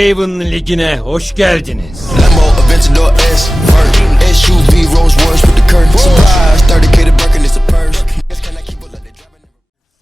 Draven Ligi'ne hoş geldiniz. Lambo, Aventador S, vert. SUV, Rolls Royce with the curtain. Surprise, 30k to Birkin, it's a purse. Can I keep it like they driving?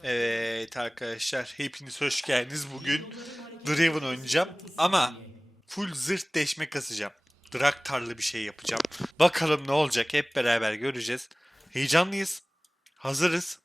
Evet arkadaşlar hepiniz hoş geldiniz. Bugün Draven oynayacağım ama full zırt deşme kasacağım. Draktarlı bir şey yapacağım. Bakalım ne olacak hep beraber göreceğiz. Heyecanlıyız. Hazırız.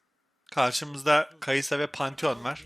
Karşımızda Kayısa ve Pantheon var.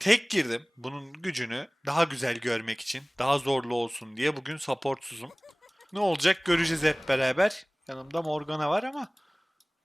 Tek girdim. Bunun gücünü daha güzel görmek için, daha zorlu olsun diye bugün supportsuzum. Ne olacak göreceğiz hep beraber. Yanımda Morgana var ama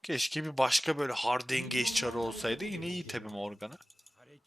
Keşke bir başka böyle hard engage çarı olsaydı yine iyi tabi Morgana.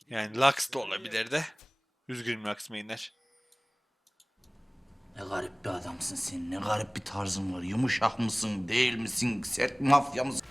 Yani Lux da olabilirdi. Üzgünüm Lux mainler. Ne garip bir adamsın sen. Ne garip bir tarzın var. Yumuşak mısın, değil misin? Sert mafya mısın?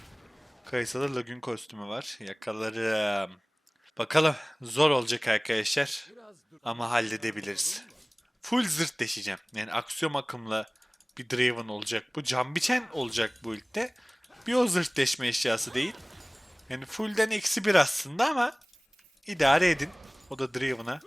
Kayısada Lagoon kostümü var. Yakalarım. Bakalım zor olacak arkadaşlar. Ama halledebiliriz. Full zırt deşeceğim. Yani aksiyon akımlı bir Draven olacak bu. Can biçen olacak bu ilkte. Bir o zırt deşme eşyası değil. Yani fullden eksi bir aslında ama idare edin. O da Draven'a.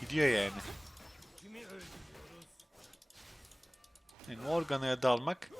Gidiyor yani. Yani Morgana'ya dalmak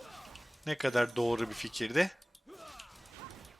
ne kadar doğru bir fikirdi.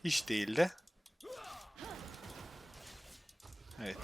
Hiç değil de. Evet.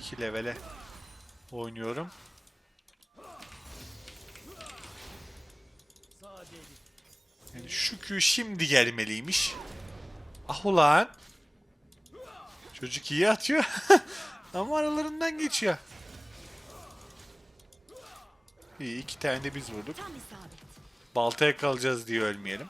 2 levele oynuyorum. Yani şu Q şimdi gelmeliymiş. Ah ulan. Çocuk iyi atıyor. Ama aralarından geçiyor. İyi iki tane de biz vurduk. Baltaya kalacağız diye ölmeyelim.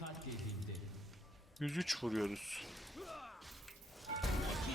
Katledildi. 103 vuruyoruz.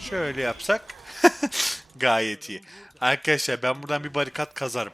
Şöyle yapsak gayet iyi. Arkadaşlar ben buradan bir barikat kazarım.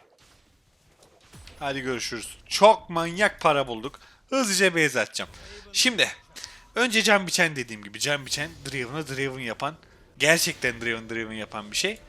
Hadi görüşürüz. Çok manyak para bulduk. Hızlıca base atacağım. Şimdi önce can biçen dediğim gibi can biçen Draven'ı Draven yapan gerçekten Draven Draven yapan bir şey.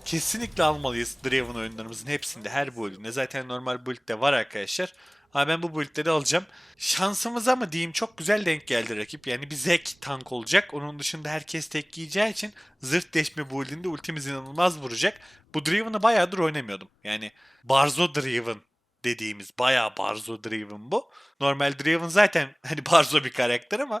Kesinlikle almalıyız Draven oyunlarımızın hepsinde her build'inde. Zaten normal build'de var arkadaşlar. Ama ben bu build'leri alacağım. Şansımıza mı diyeyim çok güzel denk geldi rakip. Yani bir Zek tank olacak. Onun dışında herkes tek giyeceği için zırt deşme build'inde ultimiz inanılmaz vuracak. Bu Draven'ı bayağıdır oynamıyordum. Yani Barzo Draven dediğimiz bayağı Barzo Draven bu. Normal Draven zaten hani Barzo bir karakter ama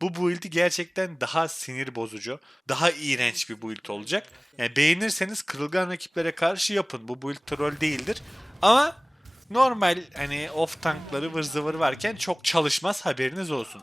bu build'i gerçekten daha sinir bozucu, daha iğrenç bir build olacak. Yani beğenirseniz kırılgan rakiplere karşı yapın. Bu build troll değildir. Ama normal hani off tankları vır zıvır varken çok çalışmaz haberiniz olsun.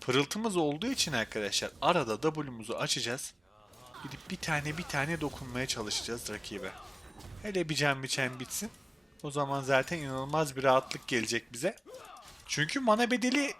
Pırıltımız olduğu için arkadaşlar arada W'muzu açacağız. Gidip bir tane bir tane dokunmaya çalışacağız rakibe. Hele bir can biçen bitsin. O zaman zaten inanılmaz bir rahatlık gelecek bize. Çünkü mana bedeli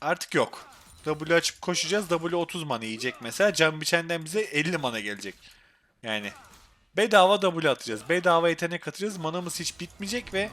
artık yok. W açıp koşacağız. W 30 mana yiyecek mesela. Can biçenden bize 50 mana gelecek. Yani bedava W atacağız. Bedava yetenek atacağız. Manamız hiç bitmeyecek ve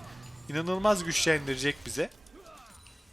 inanılmaz güçlendirecek bize.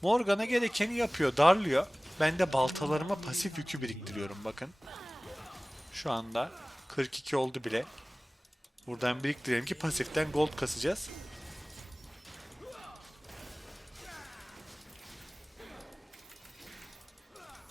Morgana gerekeni yapıyor. Darlıyor. Ben de baltalarıma pasif yükü biriktiriyorum bakın. Şu anda 42 oldu bile. Buradan biriktirelim ki pasiften gold kasacağız.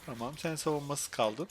Tamam sen savunması kaldın.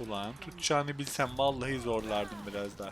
Ulan tutacağını bilsem vallahi zorlardım biraz daha.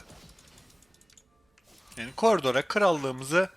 Yani koridora krallığımızı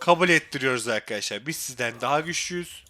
kabul ettiriyoruz arkadaşlar. Biz sizden daha güçlüyüz.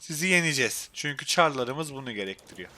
Sizi yeneceğiz. Çünkü çarlarımız bunu gerektiriyor.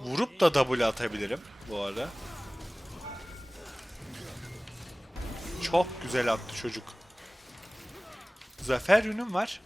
Vurup da W atabilirim bu arada. Çok güzel attı çocuk. Zafer ürünüm var.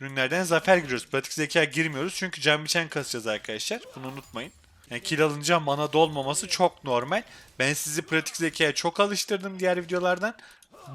Ürünlerden zafer giriyoruz. Pratik zeka girmiyoruz çünkü can biçen kasacağız arkadaşlar. Bunu unutmayın. Yani kill alınca mana dolmaması çok normal. Ben sizi pratik zekaya çok alıştırdım diğer videolardan.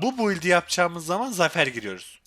Bu build'i yapacağımız zaman zafer giriyoruz.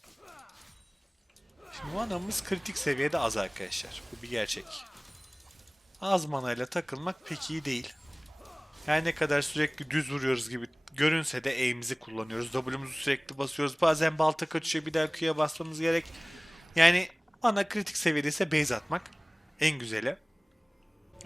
Şimdi manamız kritik seviyede az arkadaşlar. Bu bir gerçek. Az manayla takılmak pek iyi değil. Her ne kadar sürekli düz vuruyoruz gibi görünse de aim'imizi kullanıyoruz. W'muzu sürekli basıyoruz. Bazen balta kaçıyor bir daha Q'ya basmamız gerek. Yani ana kritik seviyede ise base atmak en güzeli.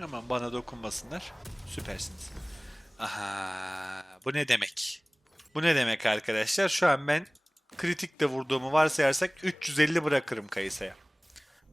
Aman bana dokunmasınlar. Süpersiniz. Aha, bu ne demek? Bu ne demek arkadaşlar? Şu an ben kritikle vurduğumu varsayarsak 350 bırakırım Kayısa'ya.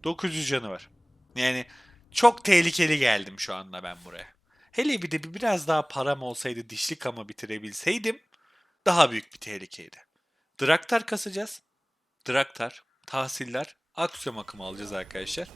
900 canı var. Yani çok tehlikeli geldim şu anda ben buraya. Hele bir de bir biraz daha param olsaydı dişli kama bitirebilseydim daha büyük bir tehlikeydi. Draktar kasacağız. Draktar, tahsiller, aksiyon akımı alacağız arkadaşlar.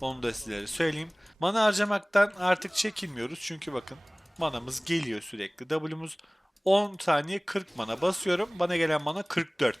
Onu da sizlere söyleyeyim. Mana harcamaktan artık çekinmiyoruz. Çünkü bakın manamız geliyor sürekli. W'muz 10 saniye 40 mana basıyorum. Bana gelen mana 44.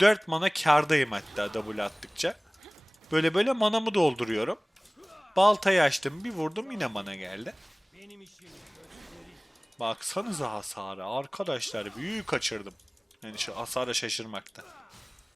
4 mana kardayım hatta W attıkça. Böyle böyle manamı dolduruyorum. Baltayı açtım bir vurdum yine mana geldi. Baksanıza hasara arkadaşlar büyük kaçırdım. Yani şu hasara şaşırmakta.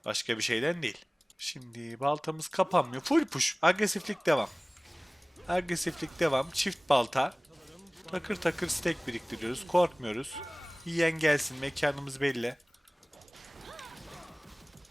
Başka bir şeyden değil. Şimdi baltamız kapanmıyor. Full push. Agresiflik devam. Agresiflik devam. Çift balta. Takır takır stack biriktiriyoruz. Korkmuyoruz. Yiyen gelsin. Mekanımız belli.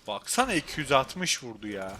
Baksana 260 vurdu ya.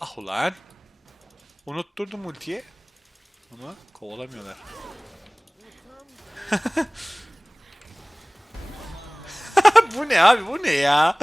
Ah ulan. Unutturdum ultiyi. Ama kovalamıyorlar. bu ne abi bu ne ya?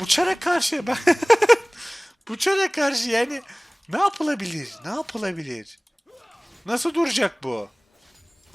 Bu çara karşı ben... bu çara karşı yani ne yapılabilir? Ne yapılabilir? Nasıl duracak bu?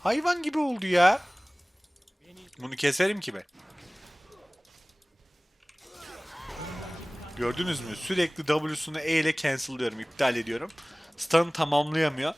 Hayvan gibi oldu ya. Bunu keserim ki ben. Gördünüz mü? Sürekli W'sunu E ile cancel'lıyorum, iptal ediyorum. Stun'ı tamamlayamıyor.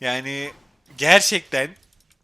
Yani gerçekten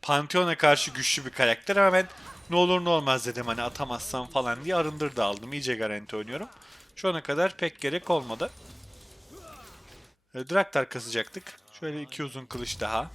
Pantheon'a karşı güçlü bir karakter ama ben ne olur ne olmaz dedim hani atamazsam falan diye arındır da aldım. İyice garanti oynuyorum. Şu ana kadar pek gerek olmadı. E, Draktar kasacaktık. Şöyle iki uzun kılıç daha.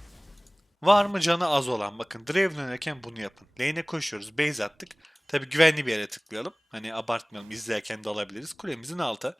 Var mı canı az olan? Bakın Draven oynarken bunu yapın. Lane'e koşuyoruz. Base attık. Tabi güvenli bir yere tıklayalım. Hani abartmayalım. izlerken de alabiliriz. Kulemizin altı.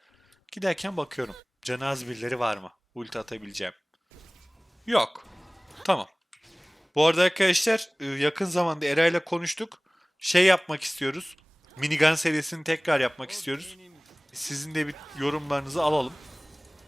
Giderken bakıyorum. Canı az birileri var mı? Ulti atabileceğim. Yok. Tamam. Bu arada arkadaşlar e, yakın zamanda Era ile konuştuk. Şey yapmak istiyoruz. Minigun serisini tekrar yapmak istiyoruz. Sizin de bir yorumlarınızı alalım.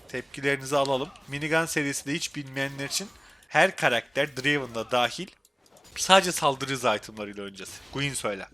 Tepkilerinizi alalım. Minigun serisi de hiç bilmeyenler için her karakter Draven'da dahil sadece saldırı hızı itemlarıyla oynayacağız. Gwyn söyle.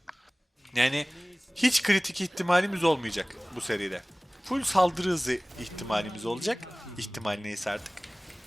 Yani hiç kritik ihtimalimiz olmayacak bu seride. Full saldırı hızı ihtimalimiz olacak. İhtimal neyse artık.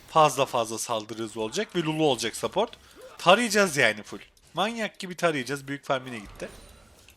Fazla fazla saldırı hızı olacak ve Lulu olacak support. Tarayacağız yani full. Manyak gibi tarayacağız. Büyük farmine gitti.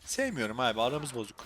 Sevmiyorum abi aramız bozuk.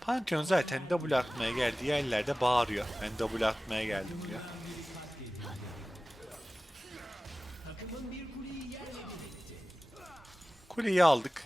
Pantheon zaten W atmaya geldiği yerlerde bağırıyor. Ben W atmaya geldim diyor. Kuleyi aldık.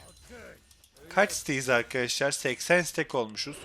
Kaç stays arkadaşlar? 80 stack olmuşuz.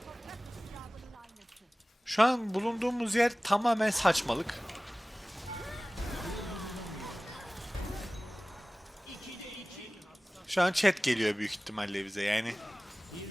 Şu an bulunduğumuz yer tamamen saçmalık. Şu an chat geliyor büyük ihtimalle bize yani.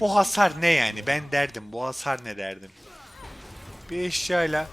Bu hasar ne yani? Ben derdim. Bu hasar ne derdim? Bir eşyayla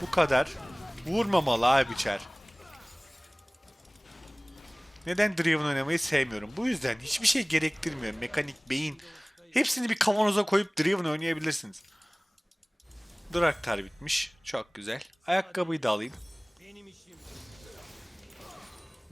bu kadar vurmamalı abi çar. Neden Draven oynamayı sevmiyorum? Bu yüzden hiçbir şey gerektirmiyor. Mekanik, beyin. Hepsini bir kavanoza koyup Draven oynayabilirsiniz. Draktar bitmiş. Çok güzel. Ayakkabıyı da alayım.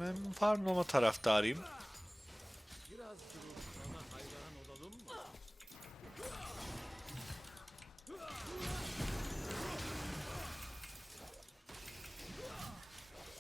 Ben farmlama taraftarıyım.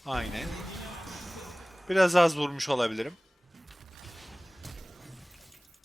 Aynen. Biraz az vurmuş olabilirim.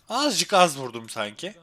Azıcık az vurdum sanki.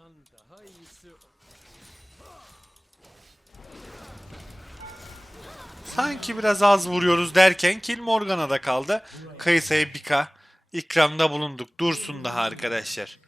Sanki biraz az vuruyoruz derken Kill Morgana da kaldı. Kayısa'ya Bika ikramda bulunduk. Dursun daha arkadaşlar.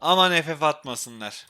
Aman FF atmasınlar.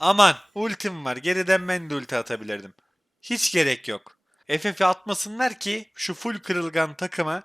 Aman ultim var. Geriden ben de ulti atabilirdim. Hiç gerek yok. FF atmasınlar ki şu full kırılgan takımı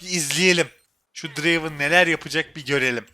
bir izleyelim. Şu Draven neler yapacak bir görelim.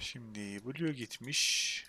Şimdi Blue gitmiş.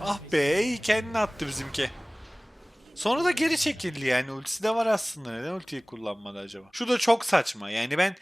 Ah be kendini attı bizimki. Sonra da geri çekildi yani. Ultisi de var aslında. Neden ultiyi kullanmadı acaba? Şu da çok saçma. Yani ben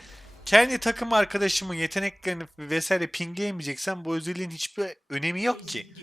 kendi takım arkadaşımın yeteneklerini vesaire pingleyemeyeceksem bu özelliğin hiçbir önemi yok ki.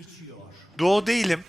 Doğu değilim.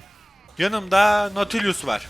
Yanımda Nautilus var.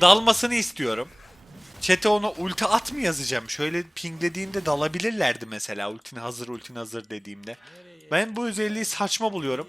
Dalmasını istiyorum. Chat'e ona ulti at mı yazacağım? Şöyle pinglediğimde dalabilirlerdi mesela ultin hazır ultin hazır dediğimde. Ben bu özelliği saçma buluyorum.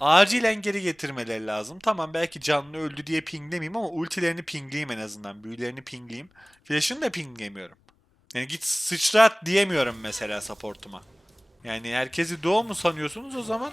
Acilen geri getirmeleri lazım. Tamam belki canlı öldü diye pinglemeyeyim ama ultilerini pingleyeyim en azından. Büyülerini pingleyeyim. Flash'ını da pingleyemiyorum. Yani git sıçrat diyemiyorum mesela support'uma. Yani herkesi doğu mu sanıyorsunuz o zaman?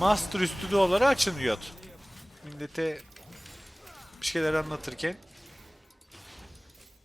Master üstü doğuları açın Riot. Millete bir şeyler anlatırken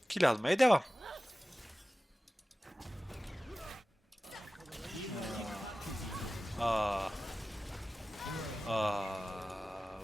kill almaya devam. Aa,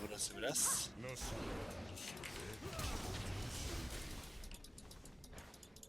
burası biraz.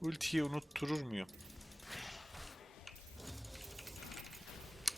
Ultiyi unutturur muyum?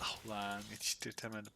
Ah ulan yetiştirtemedim.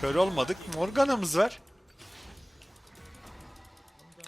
Kör olmadık. Morgana'mız var.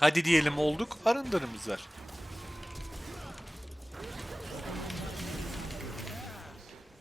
Hadi diyelim olduk. Arındırımız var.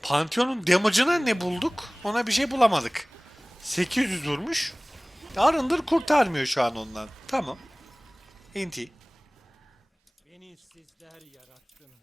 Pantheon'un damage'ına ne bulduk? Ona bir şey bulamadık. 800 vurmuş. Arındır kurtarmıyor şu an ondan. Tamam. Inti. Beni sizler yarattınız.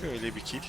Şöyle bir kill.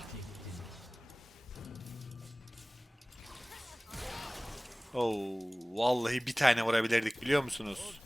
Oo, vallahi bir tane vurabilirdik biliyor musunuz?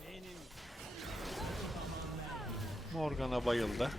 Morgana bayıldı.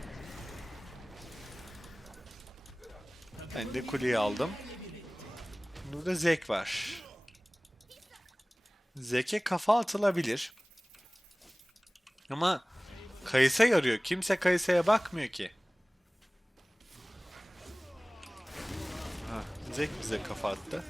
Ben de kuleyi aldım. Burada Zek var. Zek'e kafa atılabilir. Ama Kayısa yarıyor. Kimse Kayısa'ya bakmıyor ki. Ha, Zek bize kafa attı.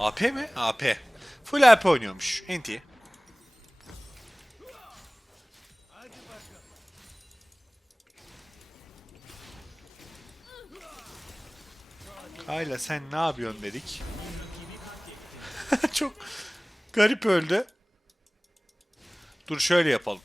AP mi? AP. Full AP oynuyormuş. Enti. Kayla sen ne yapıyorsun dedik. Çok garip öldü. Dur şöyle yapalım.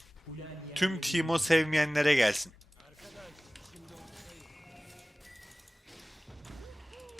Tüm Timo sevmeyenlere gelsin.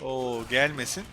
Oo gelmesin.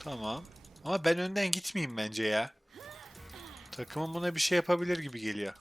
Tamam. Ama ben önden gitmeyeyim bence ya. Takımın buna bir şey yapabilir gibi geliyor.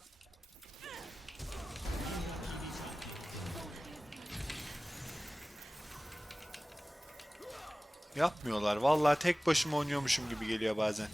Yapmıyorlar. Vallahi tek başıma oynuyormuşum gibi geliyor bazen.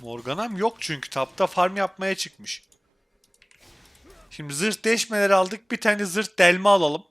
Morgana'm yok çünkü tapta farm yapmaya çıkmış. Şimdi zırh deşmeleri aldık. Bir tane zırh delme alalım.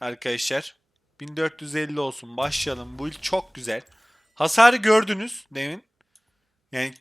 Arkadaşlar. 1450 olsun. Başlayalım. Bu ilk çok güzel. Hasarı gördünüz demin. Yani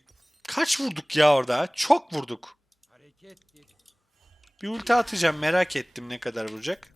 kaç vurduk ya orada? Çok vurduk. Bir ulti atacağım. Merak ettim ne kadar vuracak.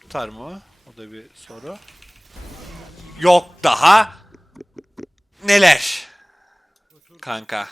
Tutar mı? O da bir soru. Yok daha. Neler? Kanka.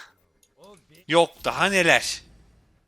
Yok daha neler?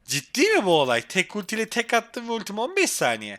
Ciddi mi bu olay? Tek ultiyle tek attım ve ultim 15 saniye.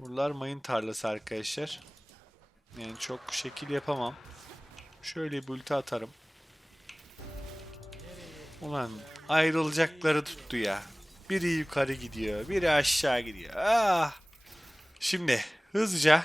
Buralar mayın tarlası arkadaşlar. Yani çok şekil yapamam. Şöyle bir ulti atarım. Ulan ayrılacakları tuttu ya. Biri yukarı gidiyor, biri aşağı gidiyor. Ah. Şimdi hızlıca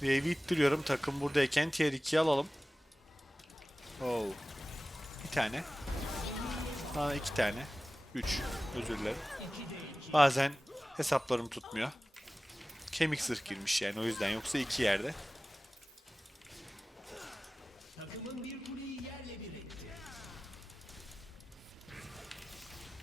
wave'i ittiriyorum. Takım buradayken tier 2'yi alalım. Oh. Bir tane. Daha iki tane. Üç. Özür dilerim. Bazen hesaplarım tutmuyor. Kemik zırh girmiş yani o yüzden yoksa iki yerde.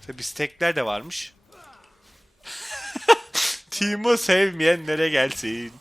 Tabi stekler de varmış. Team'ı sevmeyenlere gelsin.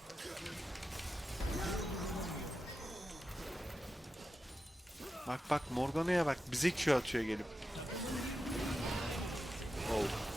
Bak bak Morgana'ya bak. Bize Q atıyor gelip. Oldu.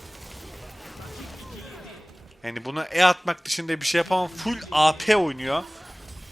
Yani buna E atmak dışında bir şey yapamam. Full AP oynuyor.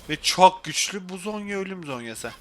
Ve çok güçlü. Bu Zonya ölüm Zonyası.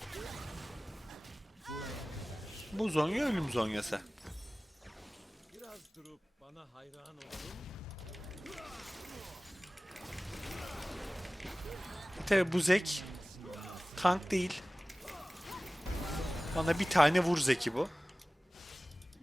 Bu Zonya ölüm Zonyası. Tabi bu Zek tank değil. Bana bir tane vur Zeki bu.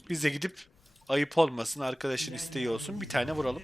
Biz de gidip ayıp olmasın arkadaşın isteği olsun bir tane vuralım.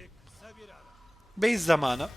Base zamanı.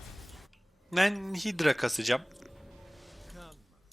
Ben Hydra kasacağım.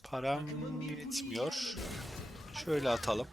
Param yetmiyor. Şöyle atalım.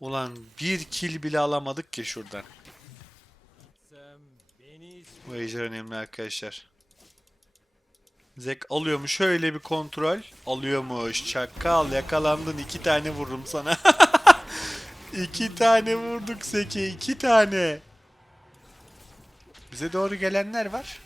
Ulan bir kill bile alamadık ki şuradan. Bu ejder önemli arkadaşlar. Zek alıyor mu? Şöyle bir kontrol. Alıyormuş. Çakal yakalandın. iki tane vururum sana. iki tane vurduk Zek'e. iki tane. Bize doğru gelenler var.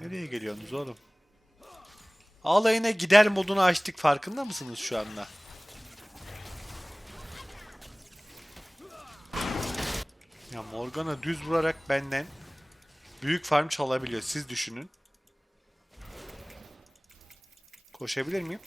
Nereye geliyorsunuz oğlum? Alayına gider modunu açtık. Farkında mısınız şu anda? Ya Morgana düz vurarak benden büyük farm çalabiliyor. Siz düşünün. Koşabilir miyim?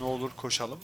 Ne olur koşalım.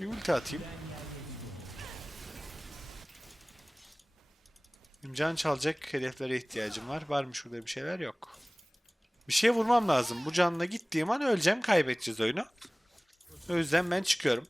Bir ulti atayım. Can çalacak hedeflere ihtiyacım var. Var mı şurada bir şeyler? Yok. Bir şey vurmam lazım. Bu canla gittiğim an öleceğim. Kaybedeceğiz oyunu. O yüzden ben çıkıyorum.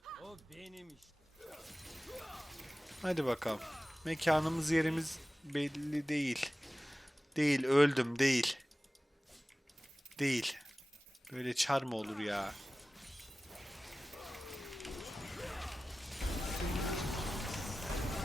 Hadi bakalım. Mekanımız yerimiz belli değil. Değil öldüm değil. Değil. Böyle çar mı olur ya?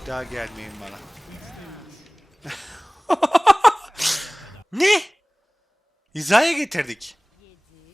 Daha gelmeyin bana. ne? Hizaya getirdik.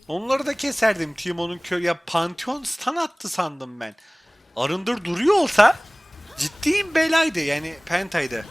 Onları da keserdim. Timon'un kö... Ya Pantheon stun attı sandım ben. Arındır duruyor olsa ciddiyim belaydı yani pentaydı.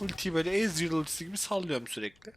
Ultiyi böyle Ezreal ultisi gibi sallıyorum sürekli.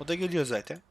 O da geliyor zaten.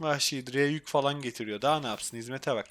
Vahşi Dre'ye yük falan getiriyor. Daha ne yapsın? Hizmete bak.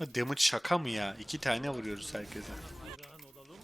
Damage şaka mı ya? İki tane vuruyoruz herkese. Hayran olalım.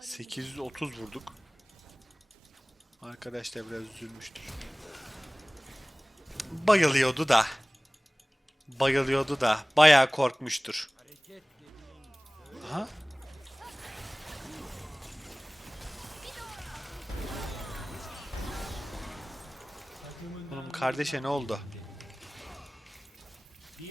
830 vurduk. Arkadaş da biraz üzülmüştür. Bayılıyordu da. Bayılıyordu da. Bayağı korkmuştur. Hareket dediğin Aha. Oğlum kardeşe ne oldu?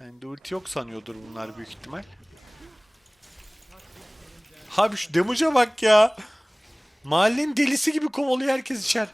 Bende ulti yok sanıyordur bunlar büyük ihtimal. Abi şu damage'a bak ya. Mahallenin delisi gibi kovalıyor herkes içer.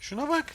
Şuna bak.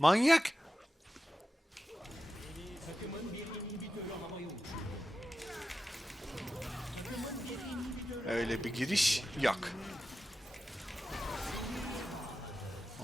Manyak. Öyle bir giriş yok.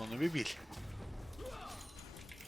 Onu bir bil.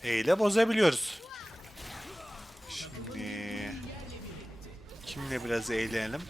E ile bozabiliyoruz. Şimdi kimle biraz eğlenelim?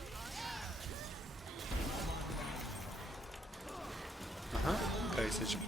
Aha, Kayısacım.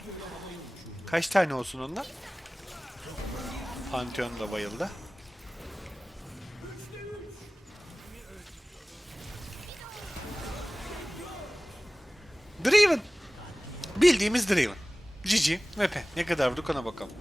Kaç tane olsun ondan? Pantheon da bayıldı. Draven. Bildiğimiz Draven. Cici, Mepe. Ne kadar vurduk ona bakalım.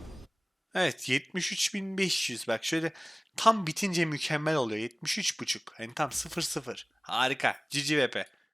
Evet 73.500 bak şöyle tam bitince mükemmel oluyor. 73.5 yani tam 0-0. Harika. Cici VP.